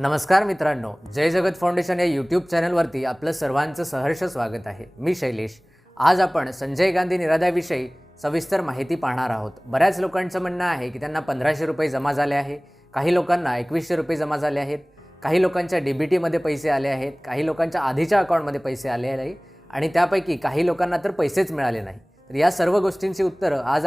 नमस्कार मित्रांनो जय जगत फाउंडेशन या यूट्यूब चॅनलवरती आपलं सर्वांचं सहर्ष स्वागत आहे. मी शैलेश. आज आपण संजय गांधी निराधाविषयी सविस्तर माहिती पाहणार आहोत. बऱ्याच लोकांचं म्हणणं आहे की त्यांना पंधराशे रुपये जमा झाले आहे काही लोकांना एकवीसशे रुपये जमा झाले आहेत काही लोकांच्या डी बी टीमध्ये पैसे आले आहेत काही लोकांच्या आधीच्या अकाउंटमध्ये पैसे आले आहे आणि त्यापैकी काही लोकांना तर पैसेच मिळाले नाही. तर या सर्व गोष्टींची उत्तरं आज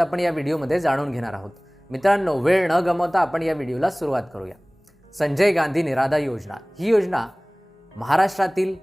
आपण या व्हिडिओमध्ये जाणून घेणार आहोत. मित्रांनो वेळ न गमवता आपण या व्हिडिओला सुरुवात करूया. संजय गांधी निराधार योजना. ही योजना महाराष्ट्रातील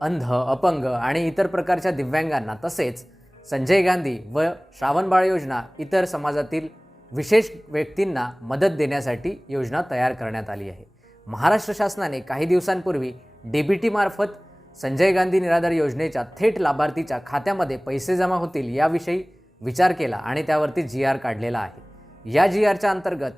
अंध अपंग आणि इतर प्रकारच्या दिव्यांगांना तसेच संजय गांधी व श्रावणबाळ योजना इतर समाजातील विशेष व्यक्तींना मदत देण्यासाठी योजना तयार करण्यात आली आहे. महाराष्ट्र शासनाने काही दिवसांपूर्वी डी बी टीमार्फत संजय गांधी निराधार योजनेच्या थेट लाभार्थीच्या खात्यामध्ये पैसे जमा होतील याविषयी विचार केला आणि त्यावरती जी आर काढलेला आहे. या जी आरच्या अंतर्गत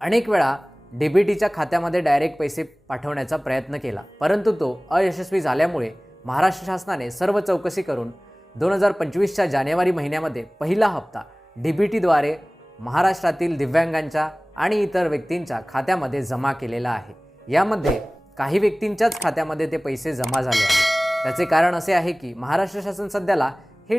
अनेक वेळा डीबीटीच्या खात्यामध्ये डायरेक्ट पैसे पाठवण्याचा प्रयत्न केला. परंतु तो अयशस्वी झाल्यामुळे महाराष्ट्र शासनाने सर्व चौकशी करून दोन हजार पंचवीसच्या जानेवारी महिन्यामध्ये पहिला हप्ता डीबीटीद्वारे महाराष्ट्रातील दिव्यांगांच्या आणि इतर व्यक्तींच्या खात्यामध्ये जमा केलेला आहे. यामध्ये काही व्यक्तींच्याच खात्यामध्ये ते पैसे जमा झाले आहेत. त्याचे कारण असे आहे की महाराष्ट्र शासन सध्याला हे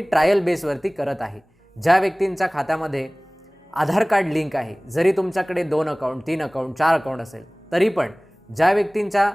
ट्रायल बेसवरती करत आहे. ज्या व्यक्तींच्या खात्यामध्ये आधार कार्ड लिंक आहे. जरी तुमच्याकडे दोन अकाउंट तीन अकाउंट चार अकाउंट असेल तरी पण ज्या व्यक्तींच्या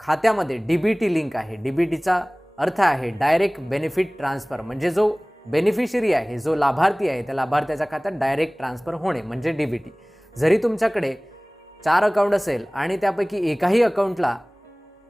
खात्यामध्ये डी बी टी लिंक आहे डी बी टीचा अर्थ आहे डायरेक्ट बेनिफिट ट्रान्सफर म्हणजे जो बेनिफिशरी आहे जो लाभार्थी आहे त्या लाभार्थ्याच्या खात्यात डायरेक्ट ट्रान्सफर होणे म्हणजे डी बी टी जरी तुमच्याकडे चार अकाउंट असेल आणि त्यापैकी एकाही अकाउंटला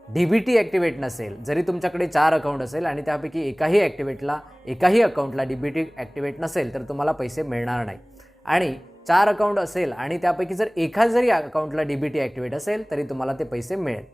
डी बी टी ॲक्टिवेट नसेल जरी तुमच्याकडे चार अकाउंट असेल आणि त्यापैकी एकाही ॲक्टिवेटला एकाही अकाउंटला डी बी टी ॲक्टिवेट नसेल तर तुम्हाला पैसे मिळणार नाही. आणि चार अकाउंट असेल आणि त्यापैकी जर एका जरी अकाउंटला डी बी टी ॲक्टिवेट असेल तरी तुम्हाला ते पैसे मिळेल.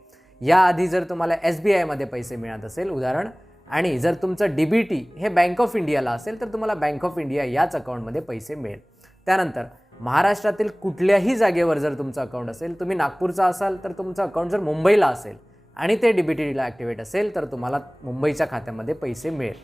याआधी जर तुम्हाला एस बी आयमध्ये पैसे मिळत असेल उदाहरण आणि जर तुमचं डी बी टी हे बँक ऑफ इंडियाला असेल तर तुम्हाला बँक ऑफ इंडिया याच अकाउंटमध्ये पैसे मिळेल. त्यानंतर महाराष्ट्रातील कुठल्याही जागेवर जर तुमचं अकाउंट असेल तुम्ही नागपूरचा असाल तर तुमचं अकाउंट जर मुंबईला असेल आणि ते डी बी टीला ॲक्टिवेट असेल तर तुम्हाला मुंबईच्या खात्यामध्ये पैसे मिळेल.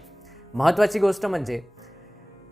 महत्त्वाची गोष्ट म्हणजे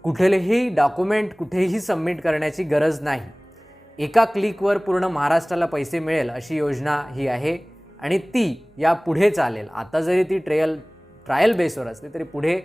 कुठलेही डॉक्युमेंट कुठेही सबमिट करण्याची गरज नाही. एका क्लिकवर पूर्ण महाराष्ट्राला पैसे मिळेल अशी योजना ही आहे आणि ती या पुढे चालेल. आता जरी ती ट्रेयल ट्रायल बेसवर असली तरी पुढे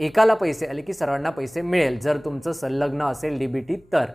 एकाला पैसे आले की सर्वांना पैसे मिळेल जर तुमचं संलग्न असेल डी बी टी तर.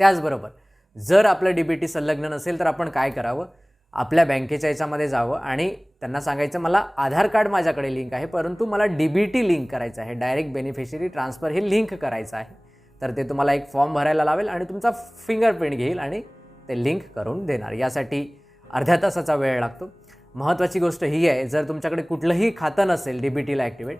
त्याचबरोबर जर आपलं डी बी टी संलग्न नसेल तर आपण काय करावं? आपल्या बँकेच्या याच्यामध्ये जावं आणि त्यांना सांगायचं मला आधार कार्ड माझ्याकडे लिंक आहे परंतु मला डी बी टी लिंक करायचं आहे. डायरेक्ट बेनिफिशरी ट्रान्सफर हे लिंक करायचं आहे. तर ते तुम्हाला एक फॉर्म भरायला लावेल आणि तुमचा फिंगरप्रिंट घेईल आणि ते लिंक करून देणार. यासाठी अर्ध्या तासाचा वेळ लागतो. महत्त्वाची गोष्ट ही आहे जर तुमच्याकडे कुठलंही खातं नसेल डी बी टीला ॲक्टिवेट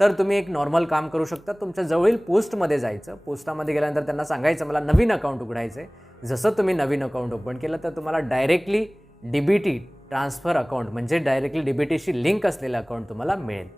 तर तुम्ही एक नॉर्मल काम करू शकता. तुमच्या जवळील पोस्टमध्ये जायचं. पोस्टामध्ये गेल्यानंतर त्यांना सांगायचं मला नवीन अकाउंट उघडायचं आहे जसं तुम्ही नवीन अकाउंट ओपन केलं तर तुम्हाला directly D B T transfer account म्हणजे डायरेक्टली डी बी टीशी लिंक असलेलं अकाउंट तुम्हाला मिळेल.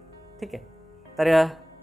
ठीक आहे? तर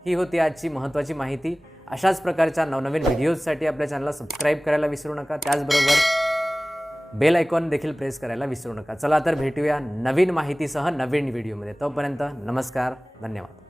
ही होती आजची महत्त्वाची माहिती. अशाच प्रकारच्या नवनवीन व्हिडिओजसाठी आपल्या चॅनलला सबस्क्राईब करायला विसरू नका. त्याचबरोबर बेल आयकॉन देखील प्रेस करायला विसरू नका. चला तर भेटूया नवीन माहितीसह नवीन व्हिडिओमध्ये. तोपर्यंत नमस्कार धन्यवाद.